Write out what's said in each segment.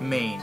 Maine.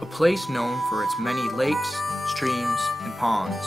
A place known for its many lakes, streams, and ponds,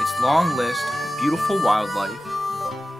its long list of beautiful wildlife,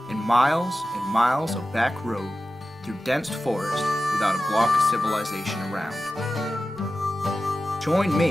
and miles and miles of back road through dense forest without a block of civilization around. Join me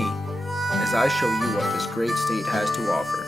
as I show you what this great state has to offer.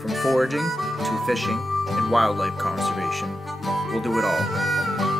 From foraging to fishing and wildlife conservation, we'll do it all.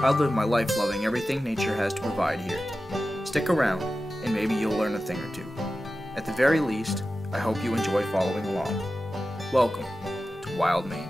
I live my life loving everything nature has to provide here. Stick around, and maybe you'll learn a thing or two. At the very least, I hope you enjoy following along. Welcome to Wild Maine.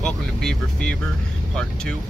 Welcome to Beaver Fever, part two.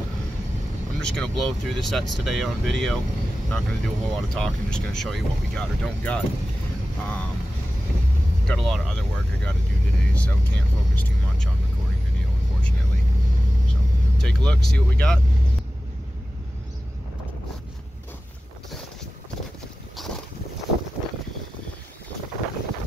I'm just gonna blow through the sets today on video. Not gonna do a whole lot of talking, just gonna show you what we got or don't got. Um, got a lot of other work I gotta do today, so can't focus too much on recording video, unfortunately. So take a look, see what we got.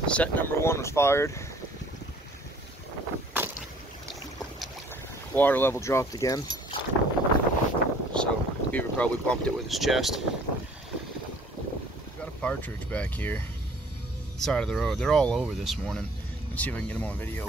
Set number one was fired. Water level dropped again. So beaver probably bumped it with his chest. Got a partridge back here, side of the road. They're all over this morning. Let's see if I can get them on video.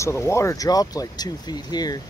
So the water dropped like two feet here.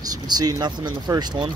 As you can see, nothing in the first one.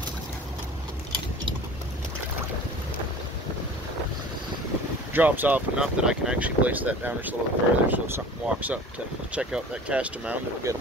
Drops off enough that I can actually place that down just a little further so if something walks up to check out that castor mound, it'll get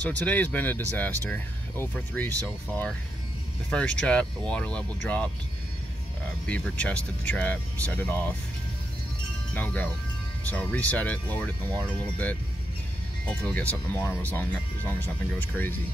So today's been a disaster. 0 for 3 so far. The first trap, the water level dropped. Uh, beaver chested the trap, set it off. No go. So reset it, lowered it in the water a little bit. Hopefully we'll get something tomorrow as long, as long as nothing goes crazy.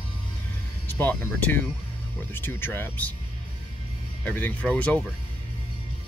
Spot number two, where there's two traps, everything froze over.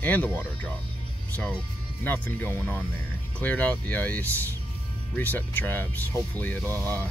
And the water dropped. So nothing going on there. Cleared out the ice, reset the traps. Hopefully it'll uh,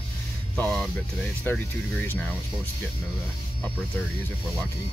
thaw out a bit today. It's 32 degrees now. It's supposed to get into the upper 30s if we're lucky,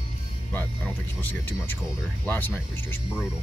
but I don't think it's supposed to get too much colder. Last night was just brutal.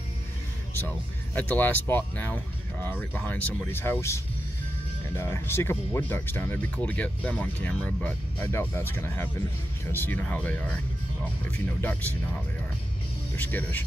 So at the last spot now, uh, right behind somebody's house, and uh, see a couple wood ducks down there. It'd be cool to get them on camera, but I doubt that's going to happen because you know how they are. Well, if you know ducks, you know how they are. They're skittish.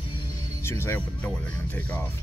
As soon as I open the door, they're going to take off.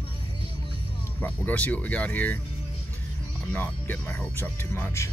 But we'll go see what we got here. I'm not getting my hopes up too much.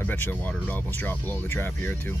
I bet you the water would almost drop below the trap here too.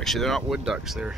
Actually, they're not wood ducks, they're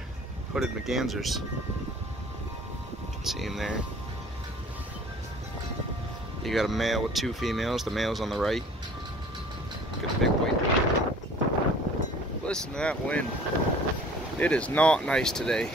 hooded mergansers. You can see them there. You got a male with two females, the male's on the right. Got a big white Listen to that wind. It is not nice today.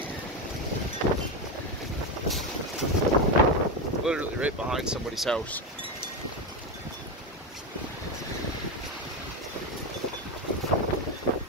Literally right behind somebody's house.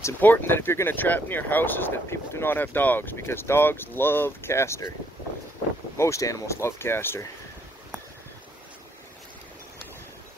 It's important that if you're going to trap near houses that people do not have dogs because dogs love castor. Most animals love castor.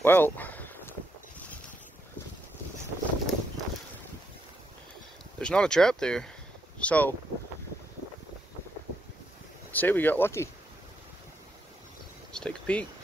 Well, there's not a trap there. So, say we got lucky take a peek.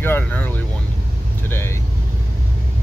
got an early one today.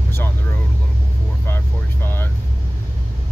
Was on the road a little before 5:45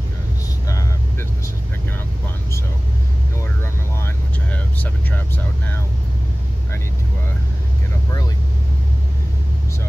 because uh, business is picking up a bunch, So in order to run my line, which I have seven traps out now, I need to uh, get up early. So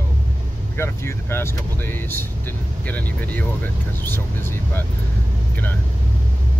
we got a few the past couple days. Didn't get any video of it because I'm so busy, but I'm gonna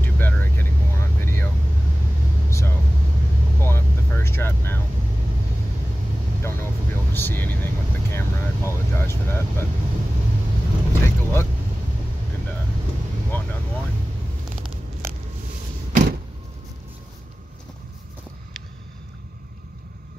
do better at getting more on video. So pulling up the first trap now.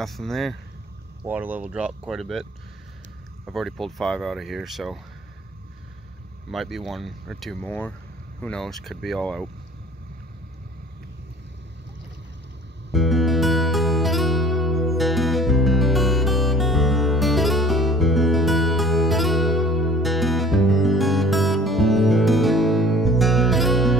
Nothing there. Water level dropped quite a bit. I've already pulled five out of here, so might be one or two more. Who knows? Could be all out.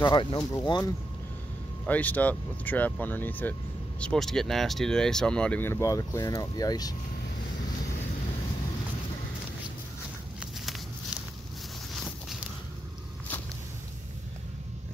Side number one, iced up with the trap underneath it. It's supposed to get nasty today, so I'm not even going to bother clearing out the ice.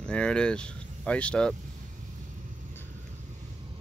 And there it is, iced up.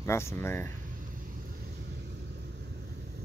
Nothing there.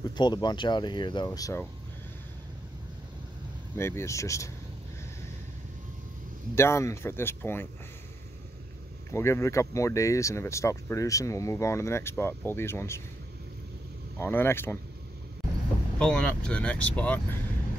We pulled a bunch out of here though, so maybe it's just done for this point. We'll give it a couple more days, and if it stops producing, we'll move on to the next spot, pull these ones. On to the next one. Pulling up to the next spot.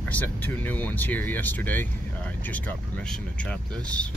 I set two new ones here yesterday. I just got permission to trap this,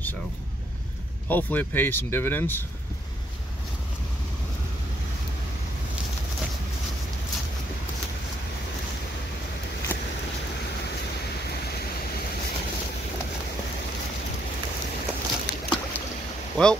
so hopefully it pays some dividends. Well,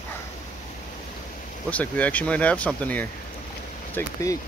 looks like we actually might have something here. Let's take a peek.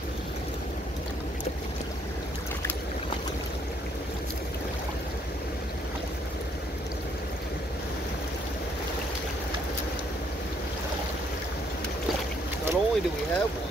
Not only do we have one,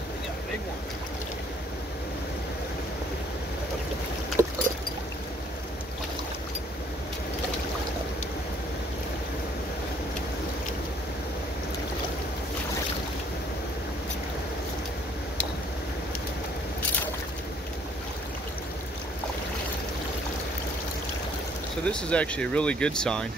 this is actually a really good sign.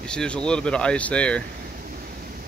You see there's a little bit of ice there,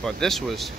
but this was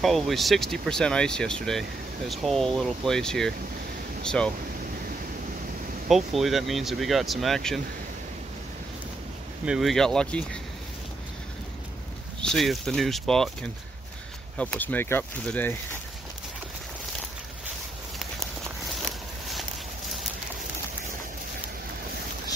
probably 60% ice yesterday, this whole little place here. So hopefully that means that we got some action. Maybe we got lucky. See if the new spot can help us make up for the day.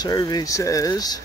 Survey says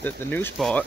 that the new spot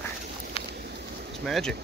is magic.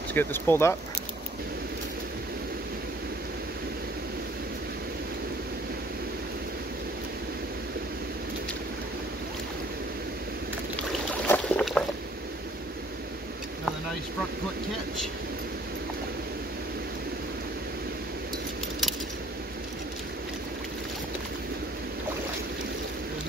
Let's get this pulled up.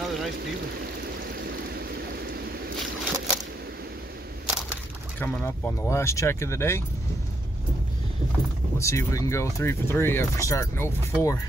Another nice beaver. Coming up on the last check of the day. Let's see if we can go three for three after starting 0 for 4.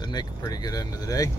Then make a pretty good end of the day.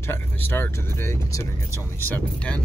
Technically start to the day considering it's only 7.10.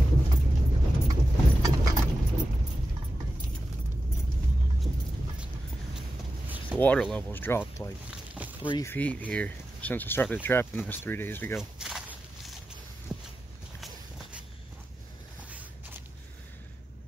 The water levels dropped like three feet here since I started trapping this three days ago.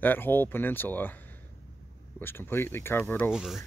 That whole peninsula was completely covered over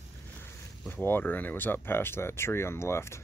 with water and it was up past that tree on the left.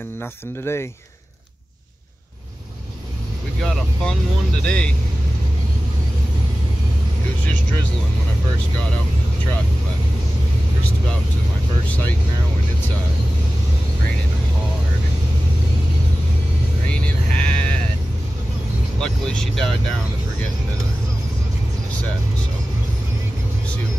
And nothing today.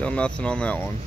Still nothing on that one.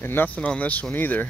And nothing on this one either.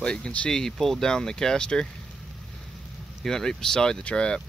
But you can see he pulled down the castor. He went right beside the trap.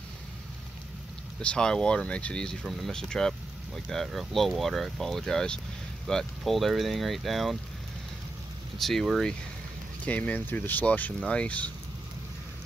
This high water makes it easy for him to miss a trap like that, or low water, I apologize. But pulled everything right down. You can see where he came in through the slush and the ice.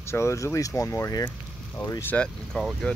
So there's at least one more here. I'll reset and call it good.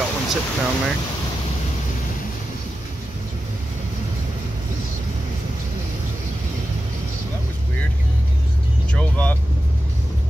Got one sitting down there. that was weird. Drove up.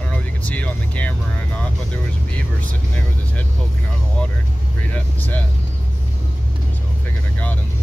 I don't know if you can see it on the camera or not, but there was a beaver sitting there with his head poking out of the water right at the set. So I figured I got him.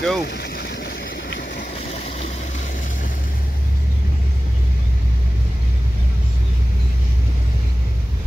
Go.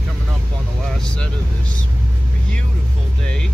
Coming up on the last set of this beautiful day.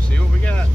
See what we got.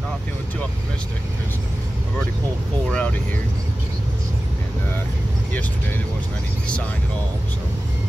Not feeling too optimistic because I've already pulled four out of here. And uh, yesterday there wasn't any sign at all. So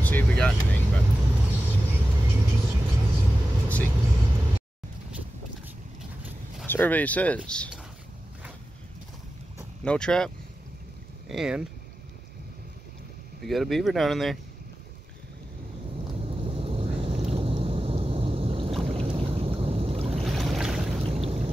see if we got anything, but let's see. Survey says no trap and we got a beaver down in there.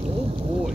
Oh boy.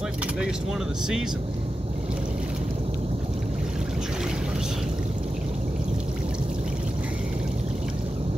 Might be the biggest one of the season.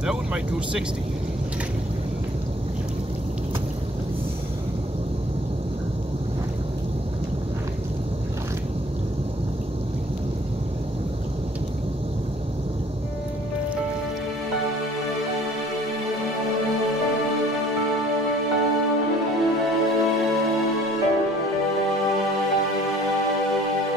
That one might go 60.